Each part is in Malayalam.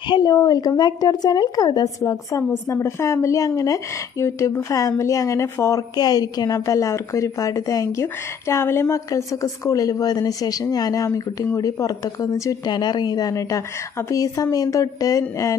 Hello welcome back to our channel Kavitha's vlog സമൂസ് നമ്മുടെ ഫാമിലി അങ്ങനെ യൂട്യൂബ് ഫാമിലി അങ്ങനെ ഫോർ കെ ആയിരിക്കണം. അപ്പോൾ എല്ലാവർക്കും ഒരുപാട് താങ്ക് യു രാവിലെ മക്കൾസൊക്കെ സ്കൂളിൽ പോയതിന് ശേഷം ഞാൻ ആമിക്കുട്ടിയും കൂടി പുറത്തൊക്കെ ഒന്ന് ചുറ്റാൻ ഇറങ്ങിയതാണ് കേട്ടോ അപ്പോൾ ഈ സമയം തൊട്ട്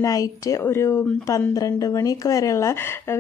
നൈറ്റ് ഒരു പന്ത്രണ്ട് മണിയൊക്കെ വരെയുള്ള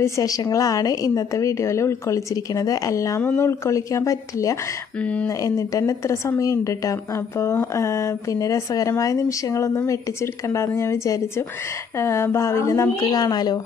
വിശേഷങ്ങളാണ് ഇന്നത്തെ വീഡിയോയിൽ ഉൾക്കൊള്ളിച്ചിരിക്കുന്നത്. എല്ലാം ഒന്നും ഉൾക്കൊള്ളിക്കാൻ പറ്റില്ല. എന്നിട്ട് തന്നെ ഇത്ര സമയം ഉണ്ട് കേട്ടോ അപ്പോൾ പിന്നെ രസകരമായ നിമിഷങ്ങളൊന്നും വെട്ടിച്ചെടുക്കണ്ടെന്ന് ഞാൻ വിചാരിച്ചു ഭാവിയിൽ നമുക്ക് കാണാലോ.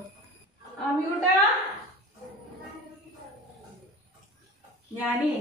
ഞാനേ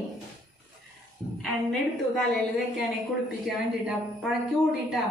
എണ്ണ എടുത്തു തലയിൽ വെക്കാനെ കുളിപ്പിക്കാൻ വേണ്ടിട്ടാ. അപ്പോഴേക്ക് ഓടിട്ടാ.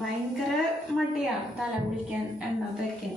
ഭയങ്കര മടിയാ തല കുളിക്കാൻ എണ്ണ തേക്കാൻ.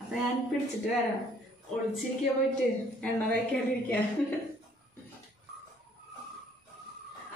അപ്പൊ ഞാൻ പിടിച്ചിട്ട് വരാം. ഒളിച്ചിരിക്കാൻ പോയിട്ട് എണ്ണ തേക്കാണ്ടിരിക്കാൻ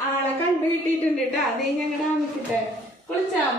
ആളെ കണ്ടു കിട്ടിയിട്ടുണ്ട് കേട്ടോ അതേ ഞങ്ങളുടെ ആമിക്കിട്ടെ കുളിച്ചാം?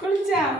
കുളിച്ചാം?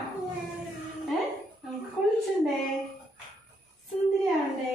ഏ? നമുക്ക് കുളിച്ചണ്ടേ? സുന്ദരിയാവണ്ടേ?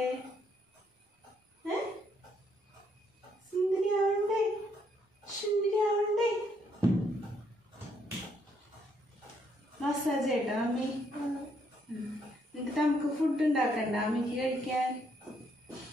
ഏ? സുന്ദരിയാവണ്ടേ? സുന്ദരിയാവണ്ടേ? മസാജ് കേട്ടോ അമ്മി. എന്നിട്ട് നമുക്ക് ഫുഡ് ഉണ്ടാക്കണ്ട. അമ്മിക്ക് കഴിക്കാൻ.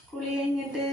കുളി കഴിഞ്ഞിട്ട്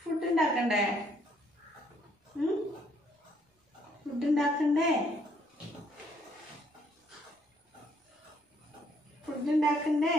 ഫുഡ് ഉണ്ടാക്കണ്ടേ ഫുഡ് ഉണ്ടാക്കണ്ടേ ഫുഡ് ഉണ്ടാക്കണ്ടേ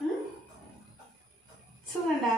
ഉം? സുഖണ്ടാ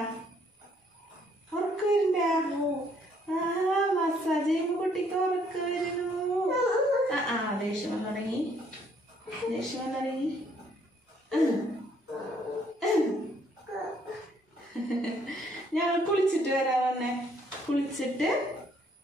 ഉറക്ക വരണ്ട ആ മസാജ് ചെയ്യുമ്പോ കുട്ടിക്ക് ഉറക്ക വരുന്നു ആ ആ ദേഷ്യം വന്നു തുടങ്ങി ദേഷ്യം വന്നു തുടങ്ങി ഉം. ഉം. ഞങ്ങൾ കുളിച്ചിട്ട് വരാൻ വന്നേ കുളിച്ചിട്ട്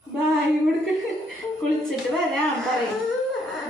ബായ് കൊടുക്ക കുളിച്ചിട്ട് വരാം പറയും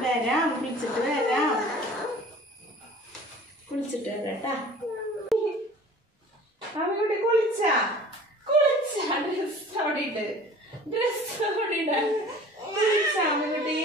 വരാം കുളിച്ചിട്ട് വരാം കുളിച്ചിട്ട് വരാട്ടാ അവരുടെ കുളിച്ച കുളിച്ച ഡ്രസ് അവിടെ ഇട്ട് ഡ്രസ് അവിടെ ഇട കുളിച്ച അമ്മക്കുട്ടി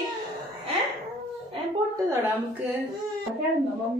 ഏ പൊട്ട് തൊടാ നമുക്ക് കിടന്നോ മമ്മി പൊട്ട് തൊടനാ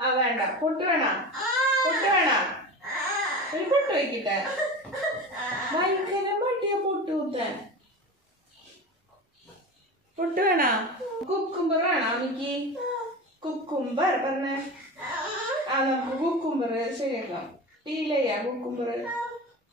ആ വേണ്ട. പൊട്ട് വേണ? പൊട്ട് വേണ? ഒരു പൊട്ട് വയ്ക്കട്ടെ ഭയങ്കര മടിയ പൊട്ട് കുത്താൻ. വേണ? കുക്കുംബർ വേണ എനിക്ക് കുക്കുംബർ പറഞ്ഞ. ആ നമുക്ക് കുക്കുംബർ ശരിയാക്കാം. Peel cucumber.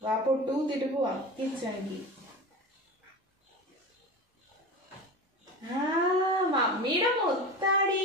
വാ പൊട്ട് കുത്തിട്ട് പോവാം. കിച്ചണിക്ക് ആ മമ്മിയുടെ മുത്താടി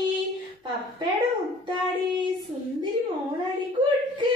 പപ്പയുടെ മുത്താടി സുന്ദരി മോളാടി കുട്ടി.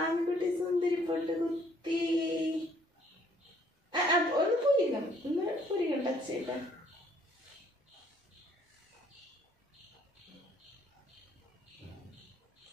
ആൺകുട്ടി സുന്ദരി പൊട്ട് കുത്തി ഒന്ന് പൊരിക്കണം. ഒന്ന് പൊരിക്കണം ടച്ച് ചെയ്യട്ടെ.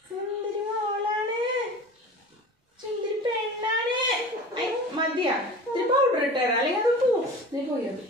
സുന്ദരി മോളാണ്. സുന്ദരി പെണ്ണാണ്. മതിയാ. പൗഡർ ഇട്ടേരാ. അല്ലെങ്കിൽ അത് പോവും നീ പോയത്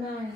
നായി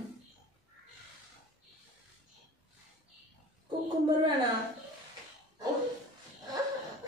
കുക്കുംബർ വേണ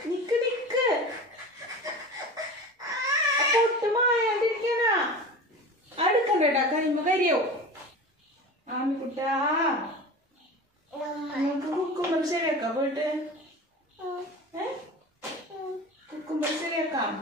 നിക്ക് നിക്ക് അപ്പൊ ഒട്ടും മായാണ്ടിരിക്കണ അടുക്കണ്ടേട്ടാ കഴിയുമ്പോ കരിയോ ആമിക്കുട്ടാ നമുക്ക് കുക്കുംബർ ശരിയാക്കാം പോയിട്ട് ഏ കുക്കുംബർ ശരിയാക്കാം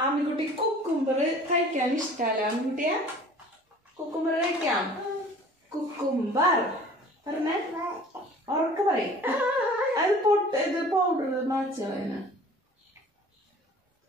ആമിക്കുട്ടി കുക്കുംബർ കഴിക്കാൻ ഇഷ്ടമല്ല ആമിക്കുട്ടിയാ കുക്കുംബർ കഴിക്കാം കുക്കുംബർ പറഞ്ഞേ ഉറക്കെ പറയും അത് പൊട്ട് ഇത് പൗഡർ മാച്ച് കളയുന്ന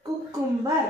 കുക്കുംബർ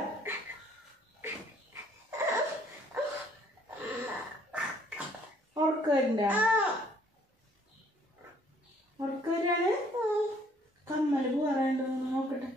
ഉറക്ക വരണ്ട ഉറക്ക വരാണ് കമ്മൽ പോറാണ്ടോ നോക്കട്ടെ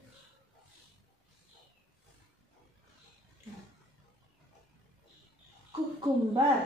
കുക്കുംബർ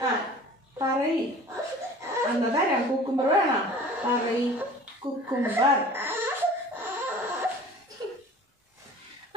ആ പറയി. എന്നാ തരാം കുക്കുംബർ വേണം? പറയി കുക്കുംബർ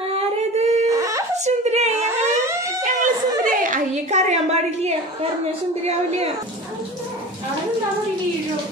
ആരത്? സുന്ദരിയായി. ഞങ്ങൾ ഞങ്ങൾ സുന്ദരിയായി. അയ്യക്ക് അറിയാൻ പാടില്ലേ? പറഞ്ഞ സുന്ദരിയാവില്ലേ? അവിടെ നിന്നാ മതി വീഴും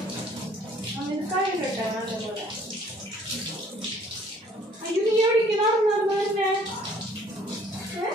അങ്ങനെ കഴിയട്ടെ നല്ലപോലെ അയ്യോ നീ എവിടേക്ക് നടന്നു നടന്നു വരുന്നേ ഏ?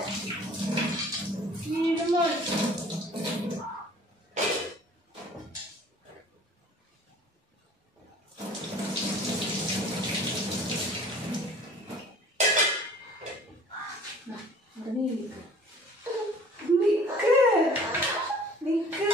വീഴുമ്പോൾ അവിടെ നീ നിക്ക്. നിക്ക് നിക്ക്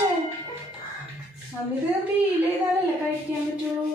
അമിത് ഫീൽ ചെയ്താലല്ലേ കഴിക്കാൻ പറ്റുള്ളൂ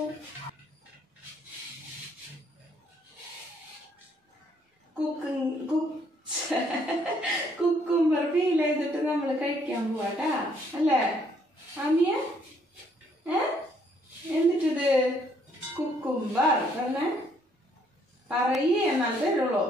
കുക്കിംഗ് കുക്കുംബർ ഫീൽ ചെയ്തിട്ട് നമ്മൾ കഴിക്കാൻ പോവാട്ടാ അല്ലേ ഏ? എന്നിട്ടിത് കുക്കുംബർ പറഞ്ഞേ? പറയേ എന്നാൽ തരുള്ളൂ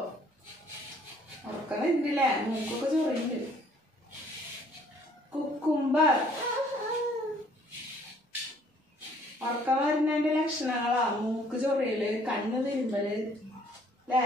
ഉറക്കം വരുന്നില്ലേ മൂക്കൊക്കെ ചൊറിയുണ്ട് കുക്കുംബർ. ഉറക്കം വരുന്നതിന്റെ ലക്ഷണങ്ങളാ. മൂക്ക് ചൊറിയൽ കണ്ണ് തിരുമ്പൽ അല്ലേ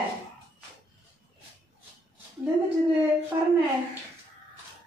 ഇതെന്നിട്ടിത് പറഞ്ഞേ?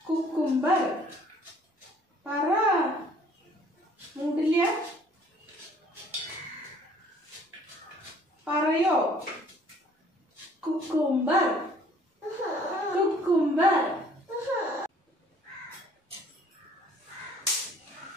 കുക്കുംബർ. പറ. മൂടില്ല. പറയോ? കുക്കുംബർ. കുക്കുംബർ.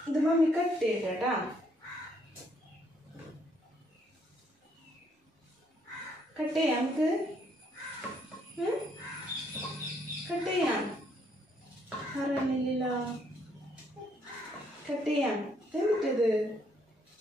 ഇത് മമ്മി കട്ട് ചെയ്തേട്ടാ കട്ട്. ചെയ്യാം നമുക്ക്? കട്ട് ചെയ്യാം. അറിയണില്ലല്ലോ കട്ട് ചെയ്യാം എന്നിട്ടത്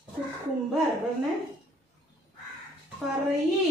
കുക്കുംബർ പറഞ്ഞേ. പറയേ.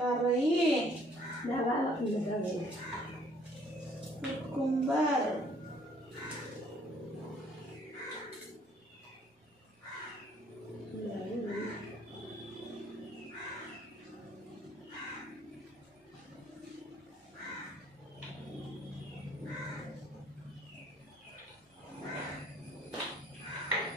പറയേ. കുക്കുംബർ.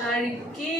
करके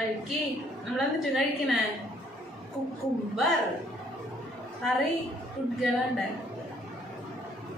കഴിക്ക്. നമ്മൾ നമ്മളെന്നിട്ട് കഴിക്കണേ? കുക്കുംബർ കറി കുട്ടികളുണ്ട്.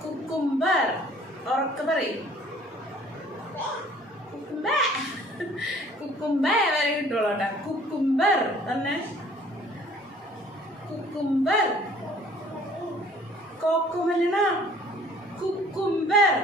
കുക്കുംബർ. ഉറക്ക പറയും. കുക്കുംബേ. കുക്കുംബേ വരെ കിട്ടുള്ളൂ കേട്ടോ. കുക്കുംബർ. തന്നെ. കുക്കുംബർ. കോക്കുമല്ലണ. കുക്കുംബർ.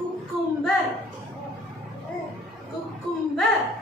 കുക്കുംബർ. കുക്കുംബർ.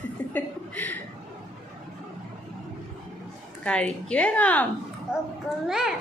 കഴിക്ക് വേഗം.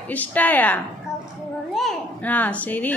ഇഷ്ടായ? ആ ശരി.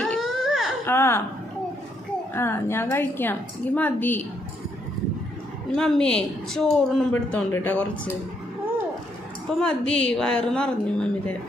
ആ. ആ. ഞാൻ കഴിക്കാം. ഈ മതി. മമ്മിയെ ചോറൊന്നും എടുത്തോണ്ട് കേട്ടോ കുറച്ച്. ഇപ്പൊ മതി. വയറ് നിറഞ്ഞു മമ്മിയുടെ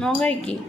നോൻ കഴിക്കി.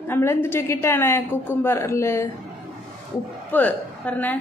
നമ്മൾ എന്തിട്ടൊക്കെ ഇട്ടാണ്? കുക്കുംബറിൽ ഉപ്പ് പറഞ്ഞേ.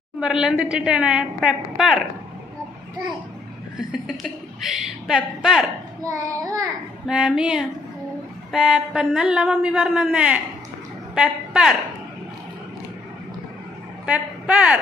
കുക്കുംബറിൽ തെറ്റിട്ടാണ്. പെപ്പർ. പെപ്പർ. മാമിയ. പേപ്പർ എന്നല്ല മമ്മി പറഞ്ഞേ പെപ്പർ. പെപ്പർ.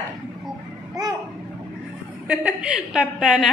പെപ്പന.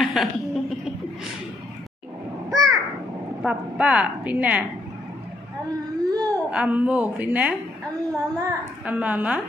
പപ്പ. പിന്നെ? അമ്മു പിന്നെ? അമ്മാമ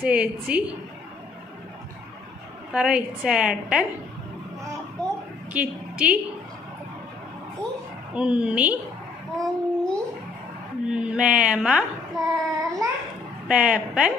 ചേച്ചി. പറയ് ചേട്ടൻ. കിറ്റി. ഉണ്ണി. മേമ. പേപ്പൻ.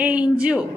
ഏഞ്ചു.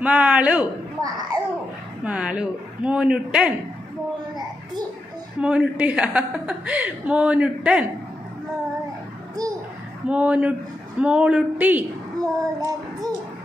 മാളു. മാളു. മോനുട്ടൻ. മോനുട്ടിയ? മോനുട്ടൻ? മോനു മോളുട്ടി?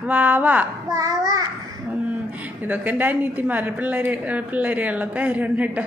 വാവ? ഇതൊക്കെ എന്റെ അനിയത്തിമാരുടെ പിള്ളേര് പിള്ളേരുള്ള പേരാണ് കേട്ടോ.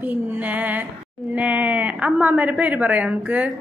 പിന്നെ പിന്നെ അമ്മാമ്മേരെ പേര് പറയാം നമുക്ക്.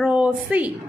റോസി.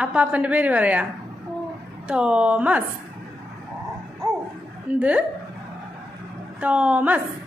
അപ്പാപ്പന്റെ പേര് പറയാ. തോമസ്. എന്ത്? തോമസ്.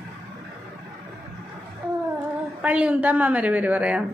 പള്ളിയുന്ത അമ്മാമ്മേരെ പേര് പറയാം.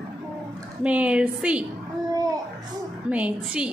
മേഴ്സി. മേച്ചി.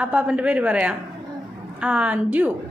അപ്പാപ്പന്റെ പേര് പറയാം. ആന്റു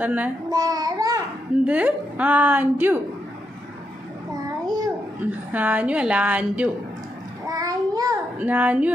പറഞ്ഞേ. എന്ത്? ആന്റു ആനു അല്ല ആന്റു ഞാനു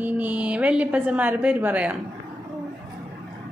ഇനി വല്യപ്പച്ചന്മാരുടെ പേര് പറയാം.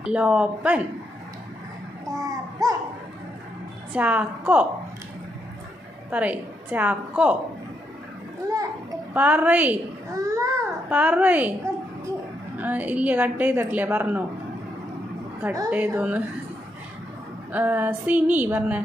ലോപ്പൻ. ചാക്കോ. പറയ്. ചാക്കോ. പറയ്. പറയ്. ഇല്ല കട്ട് ചെയ്തിട്ടില്ല പറഞ്ഞോ. കട്ട് ചെയ്തോന്ന്. സിനി പറഞ്ഞ.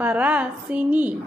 പറ സിനി.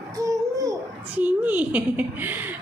ചിനി.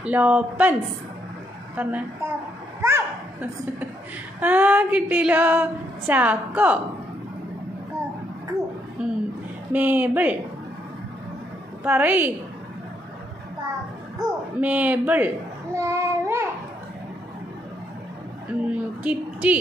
ലോപ്പൻസ്. പറഞ്ഞേ. ആ കിട്ടിയല്ലോ. ചാക്കോ. മേബിൾ. പറയ്. മേബിൾ. കിറ്റി.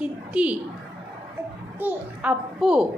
കിറ്റി. അപ്പു.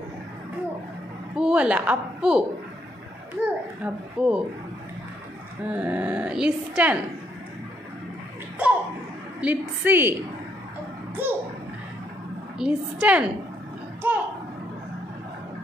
പൂവല്ല അപ്പു. അപ്പു. ലിസ്റ്റൻ. ലിപ്സി ലിസ്റ്റൻ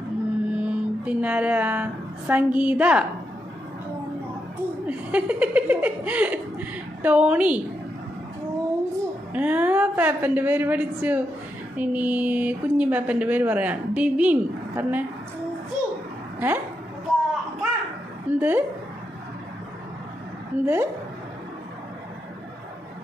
ഉം, പിന്നാരാ? സംഗീത. ടോണി ആ പേപ്പന്റെ പേര് പഠിച്ചു. ഇനി കുഞ്ഞു പേപ്പന്റെ പേര് പറയാം. ഡിവിൻ. പറഞ്ഞേ. ഏ? എന്ത്? എന്ത്?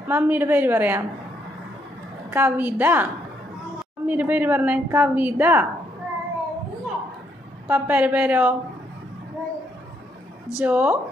മമ്മിയുടെ പേര് പറയാം. കവിത. മമ്മിയുടെ പേര് പറഞ്ഞേ. കവിത. പപ്പയുടെ പേരോ? ജോ.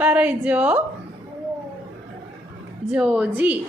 പറയ ജോ. ജോജി.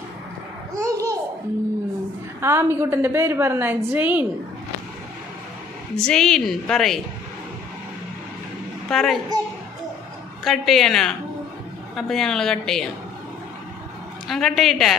ആമിക്കുട്ടന്റെ പേര് പറഞ്ഞ. ജെയിൻ. ജെയിൻ പറ കട്ട് ചെയ്യാനാ അപ്പം ഞങ്ങൾ കട്ട് ചെയ്യാം. ആ കട്ട് ചെയ്യട്ടെ?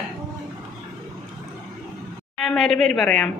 മാമേരെ പേര് പറയാം.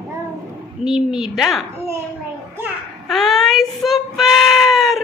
നിമിത. ആയ് സൂപ്പർ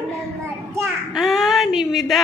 ആ നിമിത.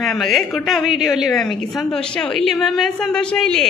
മാമ കേക്കൂട്ടാ വീഡിയോയിൽ മാമിക്ക് സന്തോഷാവും. ഇല്ലേ മാമ? സന്തോഷായില്ലേ?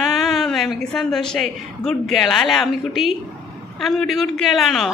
ആ മാമിക്ക് സന്തോഷായി. ഗുഡ് ഗേൾ അല്ലേ അമ്മിക്കുട്ടി അമ്മിക്കുട്ടി ഗുഡ് ഗേൾ ആണോ?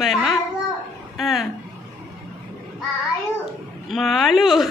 മാമ. ആ. മാളു.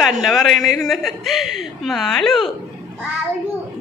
തന്നെ പറയണിരുന്ന്. മാളു.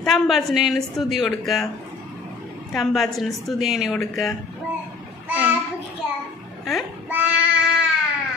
തമ്പാച്ചന് സ്തുതി കൊടുക്ക. തമ്പാച്ചന് സ്തുതി അതിന് കൊടുക്ക?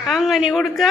അങ്ങനെ കൊടുക്ക?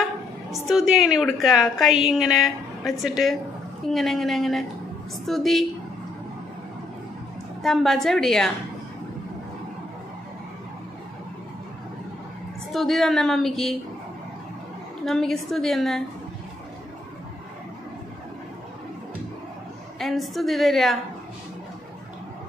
സ്തുതി അതിന് കൊടുക്ക? കൈ ഇങ്ങനെ വെച്ചിട്ട് ഇങ്ങനെ ഇങ്ങനെ ഇങ്ങനെ. സ്തുതി. തമ്പാച്ച എവിടെയാ? സ്തുതി തന്നെ മമ്മിക്ക്. തന്നെ എൻ സ്തുതി തരാ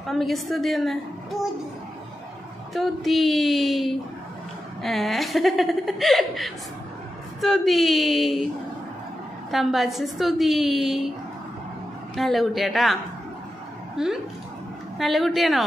മമ്മിക്ക് സ്തുതി തന്നെ സ്തുതി സ്തുതി തമ്പാച്ച സ്തുതി നല്ല കുട്ടിയാട്ടാ? നല്ല കുട്ടിയാണോ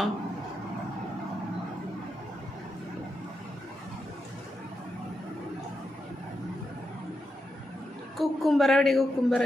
കുക്കുംബർ എവിടെ കുക്കുംബർ?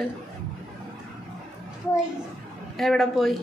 എവിടെ പോയി?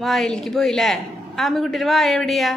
വായയിലേക്ക് പോയില്ലേ? ആമിക്കുട്ടിയുടെ വായ എവിടെയാ?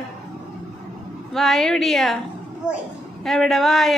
വായ എവിടെയാ? എവിടെ വായ?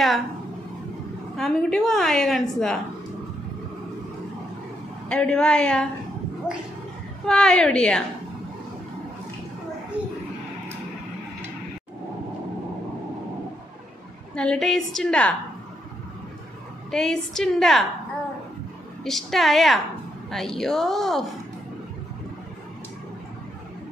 ആമിക്കുട്ടി വായ കാണിച്ചതാ. എവിടെ വായ? വായ എവിടെയാ? നല്ല ടേസ്റ്റ് ഉണ്ടാ? ടേസ്റ്റ് ഉണ്ടാ ഇഷ്ടായ? അയ്യോ.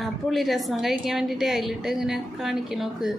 ആ പുളി രസം കഴിക്കാൻ വേണ്ടിട്ട് അതിലിട്ട് ഇങ്ങനെ കാണിക്കണോക്ക്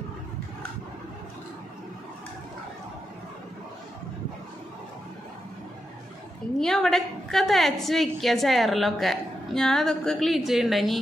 ഇനി അവിടെയൊക്കെ തേച്ച് വെക്കുക ചെയറിലൊക്കെ. ഞാൻ അതൊക്കെ ക്ലീൻ ചെയ്യണ്ട ഇനി?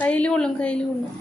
കയ്യിൽ കൊള്ളും കയ്യിൽ കൊള്ളും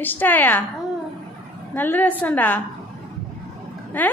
ഇഷ്ടായ? നല്ല രസമുണ്ടാ ഏ.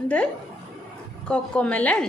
എന്ത്? കൊക്കോമലൻ?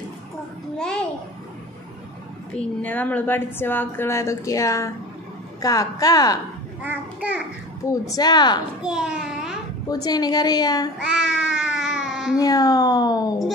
പിന്നെ നമ്മൾ പഠിച്ച വാക്കുകൾ ഏതൊക്കെയാ? കാക്ക പൂച്ച. പൂച്ച എനിക്കറിയാ മ്യാവ്.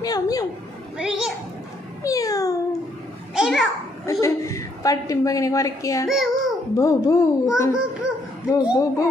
മ്യാവ്, മ്യാവ്, മ്യാവ്. പട്ടിമ്പ എങ്ങനെ കുറയ്ക്കുക ബോ ബോ ബോ ബോ ബോ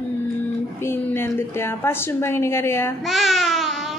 ഉം, പിന്നെന്തിട്ടാ പശുമ്പ എങ്ങനെ കറിയാ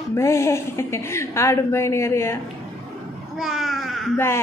ബേ ആടുമ്പ എങ്ങനെ കറിയാ ബേ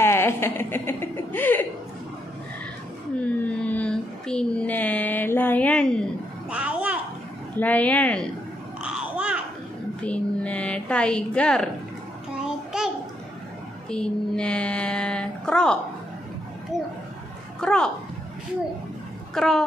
ഉം, പിന്നെ ലയൺ ലയൺ പിന്നെ ടൈഗർ. പിന്നെ ക്രോ. ക്രോ. ക്രോ.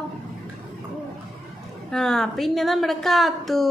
ആ പിന്നെ നമ്മുടെ കാത്തു.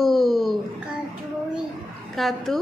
കാത്തു.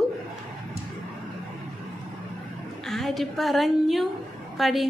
ആര് പറഞ്ഞു? പടി.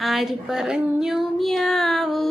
ആര് പറഞ്ഞു? മ്യാവു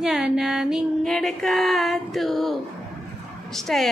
ഞാനാ നിങ്ങളുടെ കാത്തു. ഇഷ്ടായ?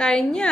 കഴിഞ്ഞ?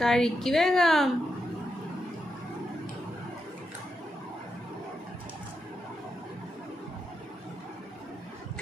കഴിക്ക് വേഗം.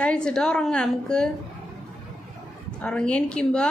കഴിച്ചിട്ട് ഉറങ്ങാം നമുക്ക്. ഉറങ്ങി എനിക്കുമ്പോ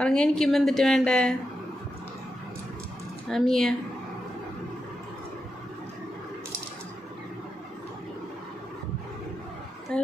ഉറങ്ങി എനിക്കുമ്പോ എന്തിട്ട് വേണ്ടേ? അമിയ.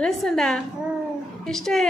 രസണ്ടാ ഇഷ്ടായ?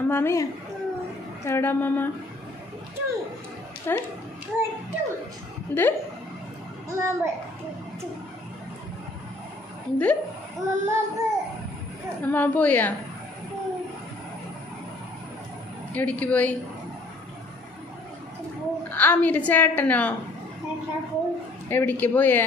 അമ്മാമയാ? എവിടെ അമ്മാമ? ഇത് ഇത് അമ്മ പോയാ? എവിടേക്ക് പോയി? ആമീര ചേട്ടനോ എവിടേക്ക് പോയേ?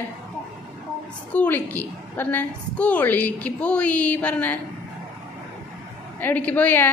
സ്കൂളിക്ക്. പറഞ്ഞേ സ്കൂളിലേക്ക് പോയി പറഞ്ഞേ. എവിടേക്ക് പോയേ?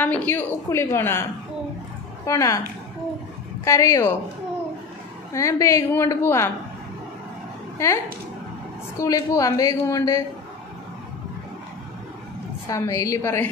ആമിക്ക് ഉക്കുളി പോണാ? പോണാ? കരയോ? ഏ ബേഗും കൊണ്ട് പോവാം. ഏ സ്കൂളിൽ പോവാം ബേഗും കൊണ്ട്. സമയില്ല പറയാ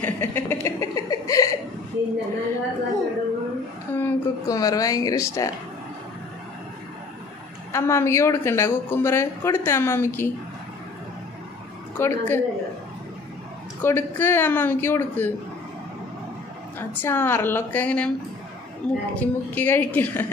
കുക്കുംബർ ഭയങ്കര ഇഷ്ട. അമ്മാമിക്ക് കൊടുക്കണ്ട? കുക്കുംബർ കൊടുത്ത അമ്മാമിക്ക്? കൊടുക്ക്. കൊടുക്ക് അമ്മാമിക്ക് കൊടുക്ക്. ആ ചാറിലൊക്കെ ഇങ്ങനെ മുക്കി മുക്കി കഴിക്കണം.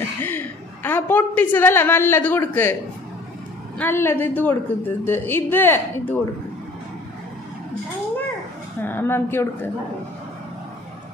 ആ പൊട്ടിച്ചതല്ല നല്ലത് കൊടുക്ക്. നല്ലത് ഇത് കൊടുക്ക് ഇത് ഇത് ഇത് കൊടുക്ക്. ആ അമ്മയ്ക്ക് കൊടുക്ക്.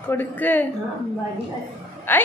കൊടുക്ക്. I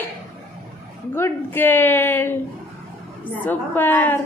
good girl. സൂപ്പർ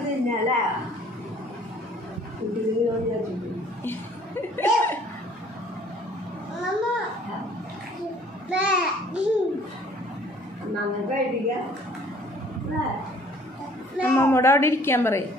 അമ്മമ്മോട് അവിടെ ഇരിക്കാൻ പറയും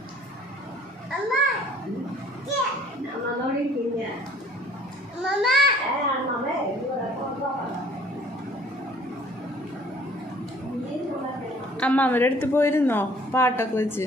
അമ്മാമ്മയുടെ അടുത്ത് പോയിരുന്നോ? പാട്ടൊക്കെ വെച്ച്.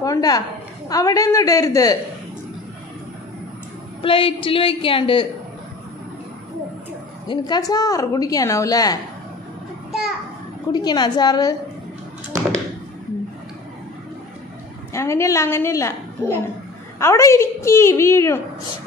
പോണ്ട. അവിടെ ഒന്നും ഇടരുത്. പ്ലേറ്റിൽ വെക്കാണ്ട്. നിനക്ക് ആ ചാറ് കുടിക്കാനാവൂലേ? കുടിക്കണ ചാറ്. അങ്ങനെയല്ല അങ്ങനെയല്ല. അവിടെ ഇരിക്കി വീഴും.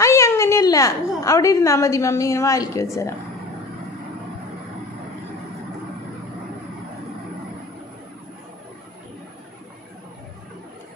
അയ്യ അങ്ങനെയല്ല. അവിടെ ഇരുന്നാ മതി മമ്മി ഇങ്ങനെ വാലിക്ക് വെച്ചുതരാം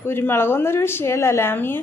കുരുമുളകൊന്നും ഒന്നൊരു വിഷയമല്ല ലാമിയ.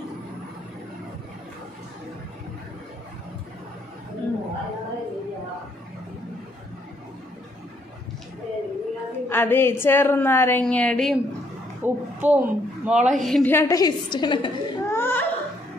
അതെ ചെറുനാരങ്ങയുടെയും ഉപ്പും മുളകിന്റെ ആ ടേസ്റ്റാണ്.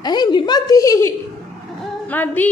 ഇനി മതി. മതി.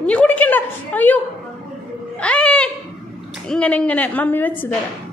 ഇനി കുടിക്കണ്ട. അയ്യോ. ഇങ്ങനെ ഇങ്ങനെ. മമ്മി വെച്ച് തരാം.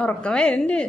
ഉറക്കം വരുന്നുണ്ട്.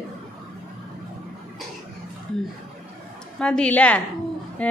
മതിയില്ലേ?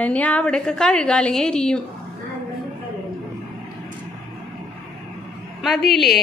ഇനി അവിടെയൊക്കെ കഴുകാം അല്ലെങ്കിൽ എരിയും. മതിയില്ലേ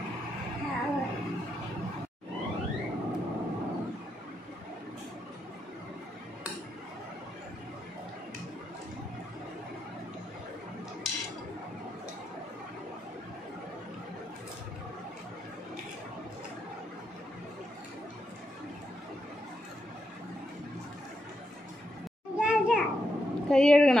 കൈ കഴുകണ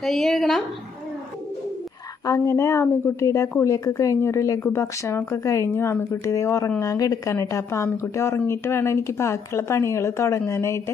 കൈ കഴുകണ അങ്ങനെ ആമിക്കുട്ടിയുടെ കുളിയൊക്കെ കഴിഞ്ഞ് ഒരു ലഘു ഭക്ഷണമൊക്കെ കഴിഞ്ഞു ആമിക്കുട്ടി ഉറങ്ങാൻ കെടുക്കാനായിട്ട് അപ്പോൾ ആമിക്കുട്ടി ഉറങ്ങിയിട്ട് വേണം എനിക്ക് ബാക്കിയുള്ള പണികൾ തുടങ്ങാനായിട്ട്.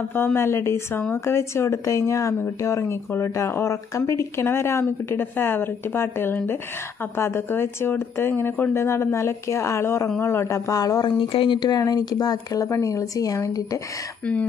അപ്പോൾ മെലഡി സോങ് ഒക്കെ വെച്ച് കൊടുത്തു കഴിഞ്ഞാൽ ആമിക്കുട്ടി ഉറങ്ങിക്കോളൂ കേട്ടോ ഉറക്കം പിടിക്കണ വരെ ആമിക്കുട്ടിയുടെ ഫേവററ്റ് പാട്ടുകളുണ്ട്. അപ്പോൾ അതൊക്കെ വെച്ച് കൊടുത്ത് ഇങ്ങനെ കൊണ്ട് നടന്നാലൊക്കെ ആൾ ഉറങ്ങുള്ളൂ കേട്ടോ അപ്പോൾ ആൾ ഉറങ്ങിക്കഴിഞ്ഞിട്ട് വേണം എനിക്ക് ബാക്കിയുള്ള പണികൾ ചെയ്യാൻ വേണ്ടിയിട്ട്.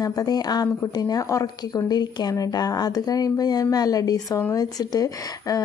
അപ്പോൾ അതേ ആമിക്കുട്ടീനെ ഉറക്കിക്കൊണ്ടിരിക്കുകയാണ് കേട്ടോ അത് കഴിയുമ്പോൾ ഞാൻ മെലഡി സോങ് വെച്ചിട്ട് ആ,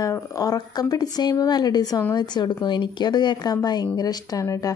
ഉറക്കം പിടിച്ച് കഴിയുമ്പോൾ മെലഡി സോങ് വെച്ച് കൊടുക്കും. എനിക്കത് കേൾക്കാൻ ഭയങ്കര ഇഷ്ടമാണ് കേട്ടോ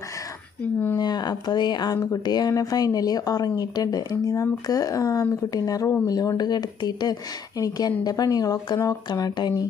അപ്പോൾ അതേ ആമിക്കുട്ടി അങ്ങനെ ഫൈനലി ഉറങ്ങിയിട്ടുണ്ട്. ഇനി നമുക്ക് ആമിക്കുട്ടീനെ റൂമിൽ കൊണ്ട് കിടത്തിയിട്ട് എനിക്ക് എന്റെ പണികളൊക്കെ നോക്കണം കേട്ടോ ഇനി.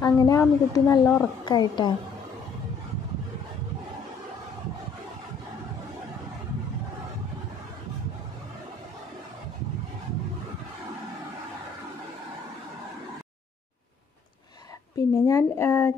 അങ്ങനെ ആ മികുട്ടി നല്ല ഉറക്കായിട്ടാ. പിന്നെ ഞാൻ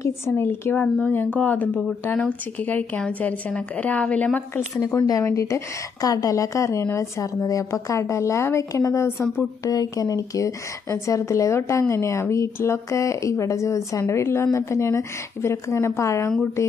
കിച്ചണിലേക്ക് വന്നു. ഞാൻ ഗോതമ്പ് പുട്ടാണ് ഉച്ചയ്ക്ക് കഴിക്കാൻ വിചാരിച്ചത് രാവിലെ മക്കൾസിന് കൊണ്ടുപോകാൻ വേണ്ടിയിട്ട് കടല കറിയാണ് വെച്ചാർന്നത്. അപ്പോൾ കടല വെക്കുന്ന ദിവസം പുട്ട് കഴിക്കാൻ എനിക്ക് ചെറുതിലെ തൊട്ട് അങ്ങനെയാണ് വീട്ടിലൊക്കെ ഇവിടെ ചോദിച്ചാണ്ട് വീട്ടിൽ വന്നപ്പോൾ തന്നെയാണ് ഇവരൊക്കെ ഇങ്ങനെ പഴം കൂട്ടി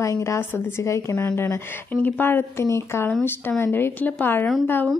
ഭയങ്കര ആസ്വദിച്ച് കഴിക്കണതുകൊണ്ടാണ് എനിക്ക് പഴത്തിനേക്കാളും ഇഷ്ടം എന്റെ വീട്ടിൽ പഴം ഉണ്ടാവും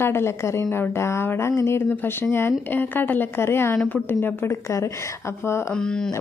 കടലക്കറി ഉണ്ടാവും അവിടെ അങ്ങനെ ഇരുന്നു പക്ഷെ ഞാൻ കടലക്കറിയാണ് പുട്ടിന്റെ ഒപ്പം എടുക്കാറ്. അപ്പോൾ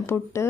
പുട്ട്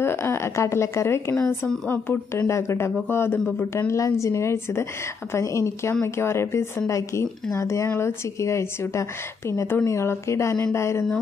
കടലക്കറി വെക്കുന്ന ദിവസം പുട്ട് ഉണ്ടാക്കും അപ്പോൾ ഗോതമ്പ് പുട്ടാണ് ലഞ്ചിന് കഴിച്ചത്. അപ്പം എനിക്കും അമ്മയ്ക്ക് ഓരോ പീസ് ഉണ്ടാക്കി. അത് ഞങ്ങൾ ഉച്ചയ്ക്ക് കഴിച്ചു കേട്ടോ പിന്നെ തുണികളൊക്കെ ഇടാനുണ്ടായിരുന്നു.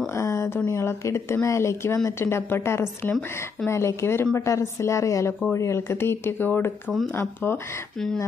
തുണികളൊക്കെ എടുത്ത് മേലേക്ക് വന്നിട്ടുണ്ട്. അപ്പോൾ ടെറസിലും മേലേക്ക് വരുമ്പോൾ ടെറസിൽ അറിയാലോ കോഴികൾക്ക് തീറ്റയൊക്കെ കൊടുക്കും. അപ്പോൾ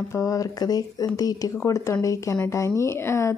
അപ്പോൾ അവർക്ക് തീറ്റയൊക്കെ കൊടുത്തുകൊണ്ടിരിക്കുകയാണ് കേട്ടോ ഇനി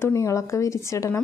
തുണികളൊക്കെ വിരിച്ചിടണം.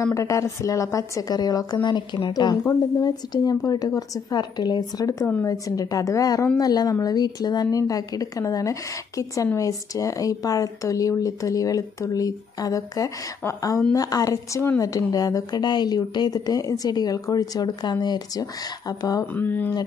നമ്മുടെ ടെറസിലുള്ള പച്ചക്കറികളൊക്കെ നനയ്ക്കണം കേട്ടോ കൊണ്ടുവന്ന് വെച്ചിട്ട് ഞാൻ പോയിട്ട് കുറച്ച് ഫെർട്ടിലൈസർ എടുത്ത് കൊണ്ട് വെച്ചിട്ടുണ്ട് അത് വേറെ ഒന്നുമല്ല നമ്മൾ വീട്ടിൽ തന്നെ ഉണ്ടാക്കി എടുക്കുന്നതാണ് കിച്ചൺ വേസ്റ്റ് ഈ പഴത്തൊലി ഉള്ളിത്തൊലി വെളുത്തുള്ളി അതൊക്കെ ഒന്ന് അരച്ച് വന്നിട്ടുണ്ട്. അതൊക്കെ ഡൈല്യൂട്ട് ചെയ്തിട്ട് ചെടികൾക്ക് ഒഴിച്ചു കൊടുക്കാമെന്ന് വിചാരിച്ചു. അപ്പോൾ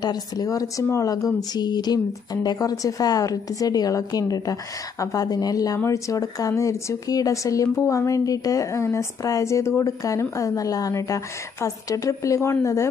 ടെറസിൽ കുറച്ച് മുളകും ചീരയും എന്റെ കുറച്ച് ഫേവററ്റ് ചെടികളൊക്കെ ഉണ്ട് കേട്ടോ അപ്പോൾ അതിനെല്ലാം ഒഴിച്ചു കൊടുക്കാമെന്ന് വിചാരിച്ചു. കീടശല്യം പോകാൻ വേണ്ടിയിട്ട് അങ്ങനെ സ്പ്രേ ചെയ്ത് കൊടുക്കാനും അത് നല്ലതാണ് കേട്ടോ ഫസ്റ്റ് ട്രിപ്പിൽ കൊണ്ടത്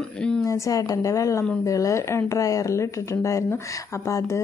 ചേട്ടന്റെ വെള്ളമുണ്ടുകൾ ഡ്രയറിൽ ഇട്ടിട്ടുണ്ടായിരുന്നു. അപ്പോൾ അത്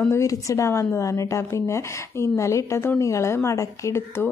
ഒന്ന് വിരിച്ചിടാൻ വന്നതാണ് കേട്ടോ പിന്നെ ഇന്നലെ ഇട്ട തുണികൾ മടക്കിയെടുത്തു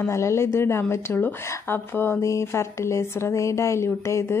എന്നാലല്ലേ ഇത് ഇടാൻ പറ്റുള്ളൂ. അപ്പോൾ ഈ ഫെർട്ടിലൈസർ അത് ഡൈല്യൂട്ട് ചെയ്ത്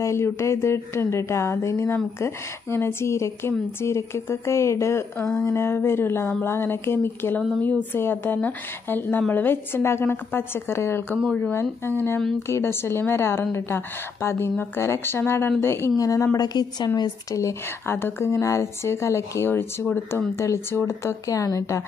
ഡൈല്യൂട്ട് ചെയ്തിട്ടുണ്ട് കേട്ടോ അതിനി നമുക്ക് ഇങ്ങനെ ചീരയ്ക്കും ചീരയ്ക്കൊക്കെ കേട് അങ്ങനെ വരില്ല നമ്മൾ അങ്ങനെ കെമിക്കലൊന്നും യൂസ് ചെയ്യാത്ത തന്നെ നമ്മൾ വെച്ചുണ്ടാക്കണ പച്ചക്കറികൾക്ക് മുഴുവൻ അങ്ങനെ കീടശല്യം വരാറുണ്ട് കേട്ടോ അപ്പം അതിൽ നിന്നൊക്കെ രക്ഷ നേടണത് ഇങ്ങനെ നമ്മുടെ കിച്ചൺ വേസ്റ്റില്ലേ അതൊക്കെ ഇങ്ങനെ അരച്ച് കലക്കി ഒഴിച്ച് കൊടുത്തും തെളിച്ച് കൊടുത്തൊക്കെയാണ് കേട്ടോ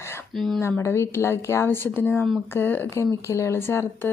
നമ്മുടെ വീട്ടിലാക്കിയ ആവശ്യത്തിന് നമുക്ക് കെമിക്കലുകൾ ചേർത്ത്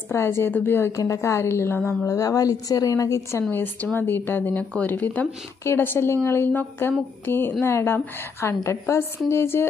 സ്പ്രേ ചെയ്ത് ഉപയോഗിക്കേണ്ട കാര്യമില്ലല്ലോ. നമ്മൾ വലിച്ചെറിയണ കിച്ചൺ വേസ്റ്റ് മതിയിട്ട് അതിനൊക്കെ ഒരുവിധം കീടശല്യങ്ങളിൽ നിന്നൊക്കെ മുക്തി നേടാം. ഹൺഡ്രഡ് പെർസെന്റേജ്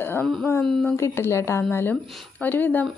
ഒന്നും കിട്ടില്ല കേട്ടോ എന്നാലും ഒരുവിധം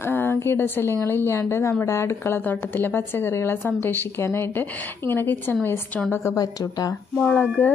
കീടശല്യങ്ങളില്ലാണ്ട് നമ്മുടെ അടുക്കള തോട്ടത്തിലെ പച്ചക്കറികളെ സംരക്ഷിക്കാനായിട്ട് ഇങ്ങനെ കിച്ചൺ വേസ്റ്റ് കൊണ്ടൊക്കെ പറ്റൂട്ടാ. മുളക്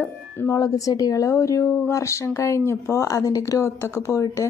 മുളക് ചെടികൾ ഒരു വർഷം കഴിഞ്ഞപ്പോൾ അതിന്റെ ഗ്രോത്തൊക്കെ പോയിട്ട്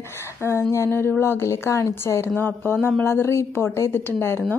ഞാനൊരു വ്ളോഗിൽ കാണിച്ചായിരുന്നു. അപ്പോൾ നമ്മളത് റീപ്പോർട്ട് ചെയ്തിട്ടുണ്ടായിരുന്നു.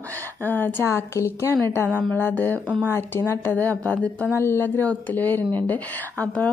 ചാക്കിലേക്കാണ് കേട്ടോ നമ്മളത് മാറ്റി നട്ടത്. അപ്പോൾ അതിപ്പോൾ നല്ല ഗ്രോത്തിൽ വരുന്നുണ്ട്. അപ്പോൾ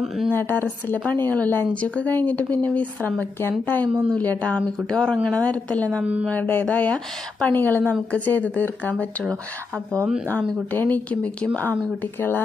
ടെറസിലെ പണികളും ലഞ്ചൊക്കെ കഴിഞ്ഞിട്ട് പിന്നെ വിശ്രമിക്കാൻ ടൈമൊന്നുമില്ല കേട്ടോ ആമിക്കുട്ടി ഉറങ്ങണ നേരത്തല്ലേ നമ്മുടേതായ പണികൾ നമുക്ക് ചെയ്ത് തീർക്കാൻ പറ്റുള്ളൂ. അപ്പം ആമിക്കുട്ടി എണീക്കുമ്പോഴേക്കും ആമിക്കുട്ടിക്കുള്ള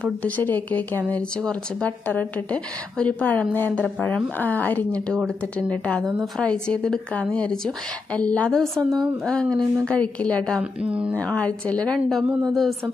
ഫുഡ് ശരിയാക്കി വെക്കാൻ വിചാരിച്ച് കുറച്ച് ബട്ടർ ഇട്ടിട്ട് ഒരു പഴം നേന്ത്രപ്പഴം അരിഞ്ഞിട്ട് കൊടുത്തിട്ടുണ്ട് കേട്ടോ അതൊന്ന് ഫ്രൈ ചെയ്തെടുക്കാമെന്ന് വിചാരിച്ചു. എല്ലാ ദിവസമൊന്നും അങ്ങനെയൊന്നും കഴിക്കില്ല കേട്ടോ ആഴ്ചയിൽ രണ്ടോ മൂന്നോ ദിവസം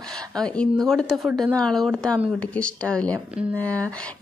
ഇന്ന് കൊടുത്ത ഫുഡ് നാളെ കൊടുത്ത ആമിക്കുട്ടിക്ക് ഇഷ്ടാവില്ല.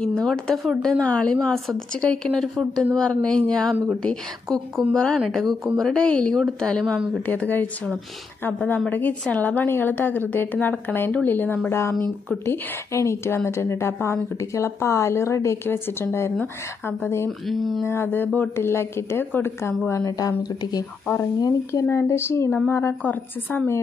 ഇന്ന് കൊടുത്ത ഫുഡ് നാളെയും ആസ്വദിച്ച് കഴിക്കുന്ന ഒരു ഫുഡ് എന്ന് പറഞ്ഞു കഴിഞ്ഞാൽ ആമിക്കുട്ടി കുക്കുംബറാണ് കേട്ടോ കുക്കുംബർ ഡെയിലി കൊടുത്താലും ആമിക്കുട്ടി അത് കഴിച്ചോളും. അപ്പോൾ നമ്മുടെ കിച്ചണിലെ പണികൾ തകൃതിയായിട്ട് നടക്കണതിന്റെ ഉള്ളിൽ നമ്മുടെ ആമിക്കുട്ടി എണീറ്റ് വന്നിട്ടുണ്ട് കേട്ടോ അപ്പോൾ ആമിക്കുട്ടിക്കുള്ള പാൽ റെഡിയാക്കി വെച്ചിട്ടുണ്ടായിരുന്നു. അപ്പോൾ അത് അത് ബോട്ടിലാക്കിയിട്ട് കൊടുക്കാൻ പോവാണ് കേട്ടോ ആമിക്കുട്ടിക്ക്. ഉറങ്ങി എണീക്കുന്നതിന്റെ ക്ഷീണം മാറാൻ കുറച്ച് സമയം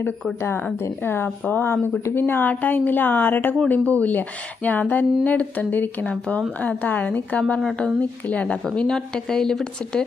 എടുക്കും കേട്ടോ അതിന് അപ്പോൾ ആമിക്കുട്ടി പിന്നെ ആ ടൈമിൽ ആരുടെ കൂടിയും പോവില്ല. ഞാൻ തന്നെ എടുത്തോണ്ടിരിക്കണം. അപ്പം താഴെ നിൽക്കാൻ പറഞ്ഞിട്ടൊന്നും നിൽക്കില്ല കേട്ടോ അപ്പോൾ പിന്നെ ഒറ്റ പിടിച്ചിട്ട്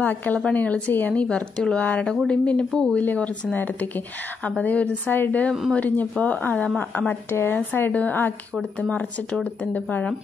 ബാക്കിയുള്ള പണികൾ ചെയ്യാൻ നിവർത്തിയുള്ളൂ ആരുടെ കൂടിയും പിന്നെ പോവില്ല കുറച്ച് നേരത്തേക്ക്. അപ്പോൾ അതേ ഒരു സൈഡ് മുരിഞ്ഞപ്പോൾ അത് മറ്റേ സൈഡ് ആക്കി കൊടുത്ത് മറിച്ചിട്ട് കൊടുത്തിട്ടുണ്ട് പഴം.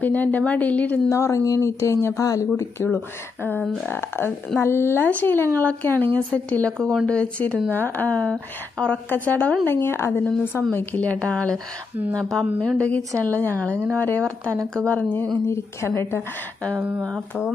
പിന്നെ എന്റെ മടിയിലിരുന്ന് ഉറങ്ങി എണീറ്റ് കഴിഞ്ഞാൽ പാൽ കുടിക്കുള്ളൂ. നല്ല ശീലങ്ങളൊക്കെ ആണെങ്കിൽ സെറ്റിലൊക്കെ കൊണ്ടുവച്ചിരുന്ന ഉറക്കച്ചടവുണ്ടെങ്കിൽ അതിനൊന്നും സമ്മതിക്കില്ല കേട്ടോ ആൾ. അപ്പം അമ്മയുണ്ട് കിച്ചണിൽ ഞങ്ങളിങ്ങനെ ഒരേ വർത്താനമൊക്കെ പറഞ്ഞ് ഇങ്ങനെ ഇരിക്കാനായിട്ട് അപ്പോൾ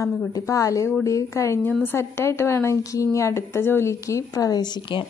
ആമിക്കുട്ടി പാൽ കൂടി കഴിഞ്ഞൊന്ന് സെറ്റായിട്ട് വേണം എനിക്ക് ഇനി അടുത്ത ജോലിക്ക് പ്രവേശിക്കാൻ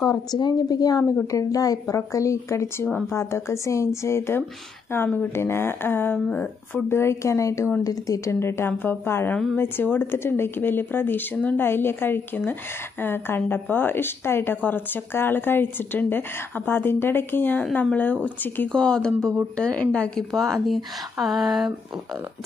കുറച്ച് കഴിഞ്ഞപ്പോഴേക്കും ആമിക്കുട്ടിയുടെ ഡയപ്പറൊക്കെ ലീക്ക് അടിച്ചു. അപ്പോൾ അതൊക്കെ ചേഞ്ച് ചെയ്ത് ആമിക്കുട്ടീനെ ഫുഡ് കഴിക്കാനായിട്ട് കൊണ്ടിരുത്തിയിട്ടുണ്ട് കേട്ടോ അപ്പോൾ പഴം വെച്ച് കൊടുത്തിട്ടുണ്ട്. എനിക്ക് വലിയ പ്രതീക്ഷയൊന്നും ഉണ്ടായില്ല കഴിക്കുന്നു. കണ്ടപ്പോൾ ഇഷ്ടമായിട്ടോ കുറച്ചൊക്കെ ആൾ കഴിച്ചിട്ടുണ്ട്. അപ്പോൾ അതിന്റെ ഇടയ്ക്ക് ഞാൻ നമ്മൾ ഉച്ചയ്ക്ക് ഗോതമ്പ് പുട്ട് ഉണ്ടാക്കിയപ്പോൾ അത്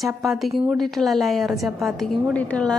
ചപ്പാത്തിക്കും കൂടിയിട്ടുള്ള ലെയർ ചപ്പാത്തിക്കും കൂടിയിട്ടുള്ള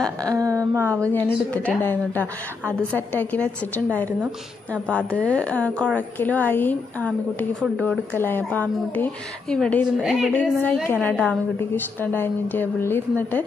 മാവ് ഞാൻ എടുത്തിട്ടുണ്ടായിരുന്നു കേട്ടോ അത് സെറ്റാക്കി വെച്ചിട്ടുണ്ടായിരുന്നു. അപ്പോൾ അത് കുഴക്കലും ആയി. ആമിക്കുട്ടിക്ക് ഫുഡ് കൊടുക്കലായി. അപ്പോൾ ആമിക്കുട്ടി ഇവിടെ ഇരുന്ന് ഇവിടെ ഇരുന്ന് കഴിക്കാനാട്ടോ ആമിക്കുട്ടിക്ക് ഇഷ്ടം. ഡൈനിങ് ടേബിളിൽ ഇരുന്നിട്ട്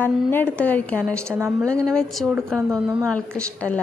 തന്നെ എടുത്ത് കഴിക്കാനാണ് ഇഷ്ടം. നമ്മളിങ്ങനെ വെച്ച് കൊടുക്കണമെന്നൊന്നും ആൾക്ക് ഇഷ്ടമല്ല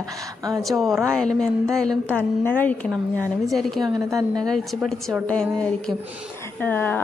ചോറായാലും എന്തായാലും തന്നെ കഴിക്കണം. ഞാനും വിചാരിക്കും അങ്ങനെ തന്നെ കഴിച്ച് പഠിച്ചോട്ടെ എന്ന് വിചാരിക്കും.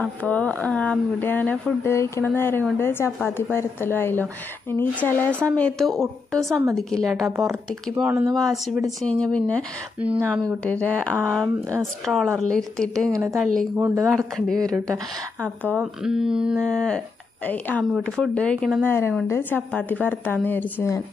അപ്പോൾ അമ്മയുടെ അങ്ങനെ ഫുഡ് കഴിക്കണ നേരം കൊണ്ട് ചപ്പാത്തി പരത്തലും ആയല്ലോ. ഇനി ചില സമയത്ത് ഒട്ടും സമ്മതിക്കില്ല കേട്ടോ പുറത്തേക്ക് പോകണമെന്ന് വാശി പിടിച്ച് കഴിഞ്ഞാൽ പിന്നെ ആമിക്കുട്ടിയുടെ ആ സ്ട്രോളറിൽ ഇരുത്തിയിട്ട് ഇങ്ങനെ തള്ളി കൊണ്ട് നടക്കേണ്ടി വരും കേട്ടോ അപ്പോൾ ആമിക്കുട്ടി ഫുഡ് കഴിക്കണ നേരം കൊണ്ട് ചപ്പാത്തി പരത്താമെന്ന് വിചാരിച്ചു ഞാൻ.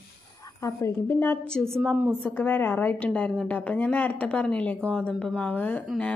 അപ്പോഴേക്കും പിന്നെ അച്ചൂസും അമ്മൂസൊക്കെ വരാറായിട്ടുണ്ടായിരുന്നു കേട്ടോ. അപ്പോൾ ഞാൻ നേരത്തെ പറഞ്ഞില്ലേ ഗോതമ്പ് മാവ് ഇങ്ങനെ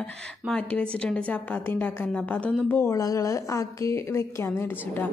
മാറ്റി വെച്ചിട്ടുണ്ട് ചപ്പാത്തി ഉണ്ടാക്കാൻ അപ്പോൾ അതൊന്ന് ബോളകൾ ആക്കി വെക്കാമെന്ന് മേടിച്ചു കേട്ടോ.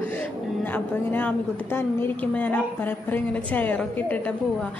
അപ്പോൾ ഇങ്ങനെ ആമിക്കുട്ടി തന്നെ ഇരിക്കുമ്പോൾ ഞാൻ അപ്പുറം ഇപ്പുറം ഇങ്ങനെ ചെയറൊക്കെ ഇട്ടിട്ട് പോവാം.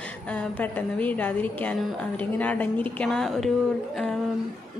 പെട്ടെന്ന് വീഴാതിരിക്കാനും അവരിങ്ങനെ അടങ്ങിയിരിക്കണ ഒരു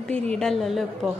പീരീഡ് അല്ലല്ലോ ഇപ്പോൾ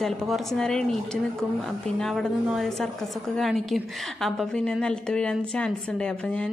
ചിലപ്പോൾ കുറച്ച് നേരം എണീറ്റ് നിൽക്കും പിന്നെ അവിടെ നിന്ന് ഓരോ സർക്കസൊക്കെ കാണിക്കും. അപ്പോൾ പിന്നെ നിലത്ത് വീഴാൻ ചാൻസ് ഉണ്ട്. അപ്പോൾ ഞാൻ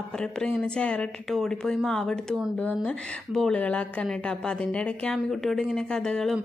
അപ്പുറം ഇപ്പുറം ഇങ്ങനെ ചെയറിട്ടിട്ട് ഓടിപ്പോയി മാവ് എടുത്ത് കൊണ്ടുവന്ന് ബോളുകളാക്കാൻ കേട്ടോ അപ്പോൾ അതിന്റെ ഇടയ്ക്ക് ആമിക്കുട്ടിയോട് ഇങ്ങനെ കഥകളും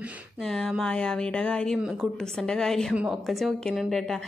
മായാവിയുടെ കാര്യം കുട്ടൂസന്റെ കാര്യം ഒക്കെ ചോദിക്കുന്നുണ്ട് കേട്ടോ.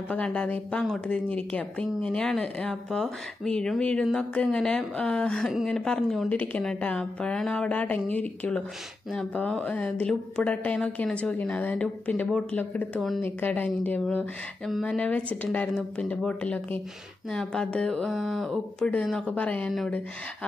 അപ്പോൾ കണ്ടാതെ ഇപ്പം അങ്ങോട്ട് തിരിഞ്ഞിരിക്കുക അപ്പോൾ ഇങ്ങനെയാണ് അപ്പോൾ വീഴും വീഴും എന്നൊക്കെ ഇങ്ങനെ ഇങ്ങനെ പറഞ്ഞുകൊണ്ടിരിക്കണം കേട്ടോ. അപ്പോഴാണ് അവിടെ അടങ്ങിയിരിക്കുള്ളൂ. അപ്പോൾ ഇതിൽ ഉപ്പിടട്ടെ എന്നൊക്കെയാണ് ചോദിക്കുന്നത് അതെന്റെ ഉപ്പിന്റെ ബോട്ടിലൊക്കെ എടുത്തുകൊണ്ട് നിൽക്കുക ഡൈനിങ് ടേബിൾ ഉമ്മനെ വെച്ചിട്ടുണ്ടായിരുന്നു ഉപ്പിന്റെ ബോട്ടിലൊക്കെ. അപ്പോൾ അത് ഉപ്പിട് എന്നൊക്കെ പറയാൻ എന്നോട്.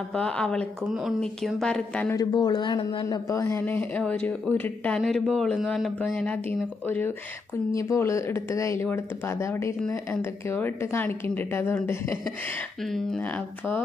അപ്പോൾ അവൾക്കും ഉണ്ണിക്കും പരത്താൻ ഒരു ബോൾ വേണമെന്ന് പറഞ്ഞപ്പോൾ ഞാൻ ഒരു ഉരുട്ടാൻ ഒരു ബോൾ എന്ന് പറഞ്ഞപ്പോൾ ഞാൻ അതിൽ നിന്ന് ഒരു കുഞ്ഞു ബോൾ എടുത്ത് കയ്യിൽ കൊടുത്തപ്പോൾ അത് അവിടെ ഇരുന്ന് എന്തൊക്കെയോ ഇട്ട് കാണിക്കുന്നുണ്ട് കേട്ടോ അതുകൊണ്ട്. അപ്പോൾ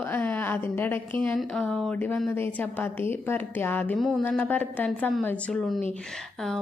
അതിന്റെ ഇടയ്ക്ക് ഞാൻ ഓടി വന്നത് ചപ്പാത്തി പരത്തി. ആദ്യം മൂന്നെണ്ണം പരത്താൻ സമ്മതിച്ചുള്ളൂ ഉണ്ണി.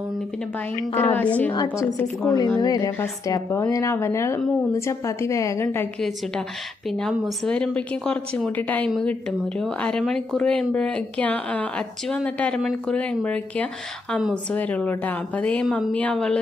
ഉണ്ണി പിന്നെ ഭയങ്കര സ്കൂളിൽ നിന്ന് വരിക ഫസ്റ്റ് അപ്പോൾ ഞാൻ അവനെ മൂന്ന് ചപ്പാത്തി വേഗം ഉണ്ടാക്കി വെച്ചിട്ടാ പിന്നെ അമ്മൂസ് വരുമ്പോഴേക്കും കുറച്ചും കൂടി ടൈം കിട്ടും. ഒരു അരമണിക്കൂർ കഴിയുമ്പോഴേക്കാ അച്ചു വന്നിട്ട് അരമണിക്കൂർ കഴിയുമ്പോഴേക്കാ അമ്മൂസ് വരുള്ളൂ കേട്ടോ അപ്പോൾ അതേ മമ്മി അവൾ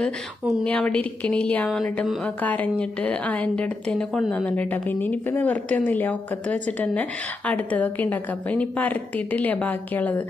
ഉണ്ണി അവിടെ ഇരിക്കണില്ല എന്ന് പറഞ്ഞിട്ട് കരഞ്ഞിട്ട് എന്റെ അടുത്ത് തന്നെ കൊണ്ടുവന്നിട്ടുണ്ട് കേട്ടോ പിന്നെ ഇനിയിപ്പോൾ നിവൃത്തിയൊന്നുമില്ല ഒക്കത്ത് വെച്ചിട്ട് തന്നെ അടുത്തതൊക്കെ ഉണ്ടാക്കുക അപ്പോൾ ഇനി പരത്തിയിട്ടില്ല ബാക്കിയുള്ളത്.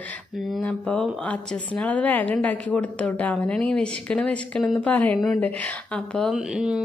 അപ്പോൾ അച്ചൂസിനുള്ളത് വേഗം ഉണ്ടാക്കി കൊടുത്തു കേട്ടോ അവനാണെങ്കിൽ വിശക്കണം വിശക്കണം പറയുന്നുണ്ട്. അപ്പോൾ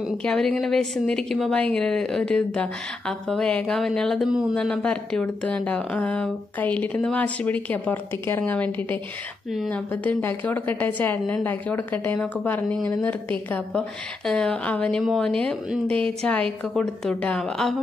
എനിക്ക് അവരിങ്ങനെ വിശന്നിരിക്കുമ്പോൾ ഭയങ്കര ഒരു ഇതാണ് അപ്പോൾ വേഗം അവനുള്ളത് മൂന്നെണ്ണം പരട്ടി കൊടുത്തു കണ്ട. കയ്യിലിരുന്ന് വാശി പിടിക്കുക പുറത്തേക്ക് ഇറങ്ങാൻ വേണ്ടിയിട്ട്. അപ്പോൾ ഇത് ഉണ്ടാക്കി കൊടുക്കട്ടെ ചേട്ടന് ഉണ്ടാക്കി കൊടുക്കട്ടെ എന്നൊക്കെ പറഞ്ഞ് ഇങ്ങനെ നിർത്തിയേക്കുക അപ്പോൾ അവന് മോന് ഇതേ ചായയൊക്കെ കൊടുത്തു കേട്ടോ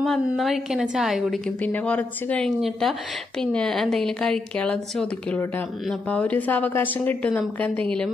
വന്ന വഴിക്ക് തന്നെ ചായ കുടിക്കും. പിന്നെ കുറച്ച് കഴിഞ്ഞിട്ട് പിന്നെ എന്തെങ്കിലും കഴിക്കാനുള്ളത് ചോദിക്കുള്ളൂ കേട്ടോ അപ്പോൾ ആ ഒരു സാവകാശം കിട്ടും നമുക്ക് എന്തെങ്കിലും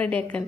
റെഡിയാക്കാൻ.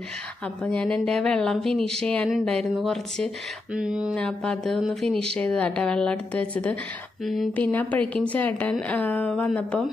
അപ്പോൾ ഞാൻ എന്റെ വെള്ളം ഫിനിഷ് ചെയ്യാനുണ്ടായിരുന്നു കുറച്ച്. അപ്പോൾ അതൊന്ന് ഫിനിഷ് ചെയ്തതാട്ടോ വെള്ളം എടുത്ത് വെച്ചത് പിന്നെ അപ്പോഴേക്കും ചേട്ടൻ വന്നപ്പം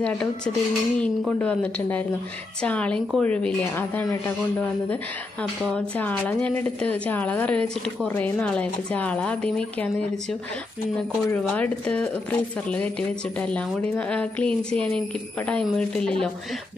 ചേട്ടൻ ഉച്ചതിരിഞ്ഞ് മീൻ കൊണ്ടുവന്നിട്ടുണ്ടായിരുന്നു. ചാളയും കൊഴുവില്ല. അതാണ് കേട്ടോ കൊണ്ടുവന്നത്. അപ്പോൾ ചാള ഞാൻ എടുത്ത് ചാള കറി വെച്ചിട്ട് കുറേ നാളായി. അപ്പോൾ ചാള ആദ്യം വയ്ക്കാമെന്ന് വിചാരിച്ചു. കൊഴുവ എടുത്ത് ഫ്രീസറിൽ കയറ്റി വെച്ചിട്ട് എല്ലാം കൂടി ക്ലീൻ ചെയ്യാൻ എനിക്കിപ്പോൾ ടൈം കിട്ടില്ലല്ലോ.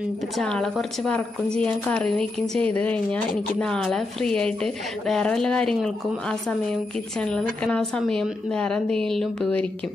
ഇപ്പോൾ ചാള കുറച്ച് വറക്കും ചെയ്യാൻ കറി വയ്ക്കും ചെയ്ത് കഴിഞ്ഞാൽ എനിക്ക് നാളെ ഫ്രീ ആയിട്ട് വേറെ വല്ല കാര്യങ്ങൾക്കും ആ സമയം കിച്ചണിൽ നിൽക്കണ ആ സമയം വേറെ എന്തെങ്കിലും ഉപകരിക്കും.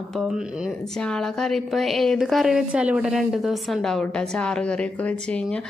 അപ്പം ചാള കറി ഇപ്പോൾ ഏത് കറി വെച്ചാലും ഇവിടെ രണ്ട് ദിവസം ഉണ്ടാവും കേട്ടോ ചാറ് കറിയൊക്കെ വെച്ച് കഴിഞ്ഞാൽ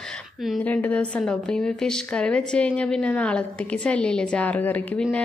രണ്ട് ദിവസം ഉണ്ടാവും. ഇപ്പോൾ ഈ ഫിഷ് കറി വെച്ച് കഴിഞ്ഞാൽ പിന്നെ നാളത്തേക്ക് ചെല്ലില്ല ചാറ് കറിക്ക് പിന്നെ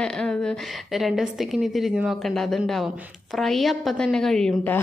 രണ്ട് ദിവസത്തേക്ക് ഇനി തിരിഞ്ഞ് നോക്കേണ്ട. അതുണ്ടാവും. ഫ്രൈ അപ്പം തന്നെ കഴിയും കേട്ടോ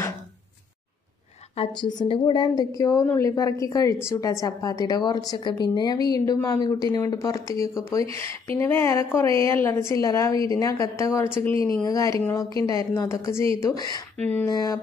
അച്ചൂസിന്റെ കൂടെ എന്തൊക്കെയോ നുള്ളി പറക്കി കഴിച്ചു കേട്ടോ ചപ്പാത്തിയുടെ കുറച്ചൊക്കെ. പിന്നെ ഞാൻ വീണ്ടും മാമിക്കുട്ടീനെ കൊണ്ട് പുറത്തേക്കൊക്കെ പോയി. പിന്നെ വേറെ കുറേ അല്ലറ ചില്ലറ വീടിനകത്തെ കുറച്ച് ക്ലീനിങ് കാര്യങ്ങളൊക്കെ ഉണ്ടായിരുന്നു. അതൊക്കെ ചെയ്തു.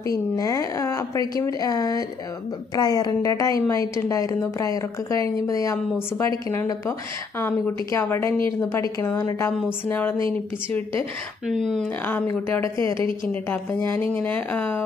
പിന്നെ അപ്പോഴേക്കും പ്രയറിന്റെ ടൈം ആയിട്ടുണ്ടായിരുന്നു. പ്രയറൊക്കെ കഴിഞ്ഞപ്പോൾ അമ്മൂസ് പഠിക്കണുണ്ട്. അപ്പോൾ ആമിക്കുട്ടിക്ക് അവിടെ തന്നെ ഇരുന്ന് പഠിക്കണമെന്ന് പറഞ്ഞിട്ട് അമ്മൂസിനെ അവിടെ നിനിപ്പിച്ച് വിട്ട് ആമിക്കുട്ടി അവിടെ കയറിയിരിക്കുന്നുണ്ട് കേട്ടോ അപ്പം ഞാനിങ്ങനെ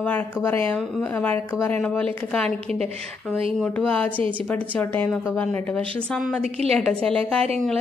വഴക്ക് പറയാൻ വഴക്ക് പറയാൻ പറയണ പോലെയൊക്കെ കാണിക്കുന്നുണ്ട് ഇങ്ങോട്ട് വാ ചേച്ചി പഠിച്ചോട്ടെ എന്നൊക്കെ പറഞ്ഞിട്ട്. പക്ഷെ സമ്മതിക്കില്ല കേട്ടോ. ചില കാര്യങ്ങൾ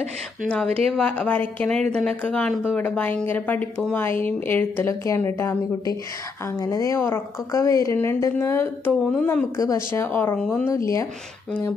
അവർ വരയ്ക്കണ എഴുതണൊക്കെ കാണുമ്പോൾ ഇവിടെ ഭയങ്കര പഠിപ്പും വായനയും എഴുത്തലൊക്കെയാണ് കേട്ടോ ആമിക്കുട്ടി. അങ്ങനെ ഉറക്കമൊക്കെ വരുന്നുണ്ടെന്ന് തോന്നും നമുക്ക്. പക്ഷെ ഉറങ്ങൊന്നുമില്ല.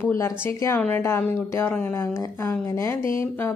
പുലർച്ചയൊക്കെ ആവണം കേട്ടോ ആമിക്കുട്ടി ഉറങ്ങണം അങ്ങനെ അങ്ങനെ ദേ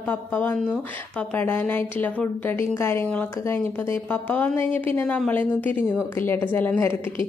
പപ്പ വന്നു. പപ്പയുടെ നൈറ്റിലെ ഫുഡ് അടിയും കാര്യങ്ങളൊക്കെ കഴിഞ്ഞപ്പോൾ ദേ പപ്പ വന്നു കഴിഞ്ഞാൽ പിന്നെ നമ്മളെയൊന്നും തിരിഞ്ഞു നോക്കില്ല കേട്ടോ ചില നേരത്തേക്ക്.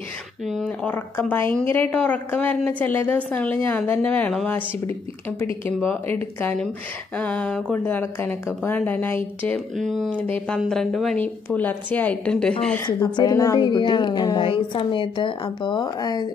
ഉറക്കം ഭയങ്കരമായിട്ട് ഉറക്കം വരുന്ന ചില ദിവസങ്ങളിൽ ഞാൻ തന്നെ വേണം വാശി പിടിപ്പി പിടിക്കുമ്പോൾ എടുക്കാനും കൊണ്ടു നടക്കാനൊക്കെ. അപ്പോൾ വേണ്ട നൈറ്റ് ഇതേ പന്ത്രണ്ട് മണി പുലർച്ചെ ആയിട്ടുണ്ട്. ഈ സമയത്ത് അപ്പോൾ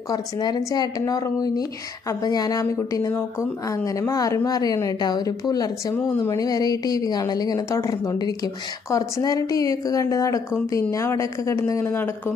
കുറച്ച് നേരം ചേട്ടൻ ഉറങ്ങും ഇനി. അപ്പോൾ ഞാൻ ആമിക്കുട്ടീനെ നോക്കും. അങ്ങനെ മാറി മാറിയാണ് കേട്ടോ. ഒരു പുലർച്ചെ മൂന്ന് മണി വരെ ഈ ടി വി കാണൽ ഇങ്ങനെ തുടർന്നുകൊണ്ടിരിക്കും കുറച്ച് നേരം ടി വി ഒക്കെ കണ്ട് നടക്കും. പിന്നെ അവിടെയൊക്കെ കിടന്ന് ഇങ്ങനെ നടക്കും.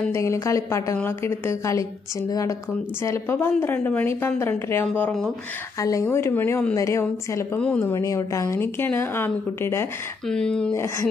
എന്തെങ്കിലും കളിപ്പാട്ടങ്ങളൊക്കെ എടുത്ത് കളിച്ചിട്ട് നടക്കും. ചിലപ്പോൾ പന്ത്രണ്ട് മണി പന്ത്രണ്ടര ആകുമ്പോൾ ഉറങ്ങും. അല്ലെങ്കിൽ ഒരു മണി ഒന്നരയാവും ചിലപ്പോൾ മൂന്ന് മണിയാവും കേട്ടോ അങ്ങനെയൊക്കെയാണ് ആമിക്കുട്ടിയുടെ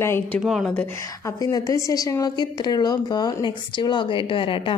നൈറ്റ് പോണത്. അപ്പോൾ ഇന്നത്തെ വിശേഷങ്ങളൊക്കെ ഇത്രയേ ഉള്ളൂ. അപ്പോൾ നെക്സ്റ്റ് വ്ളോഗായിട്ട് വരാം കേട്ടോ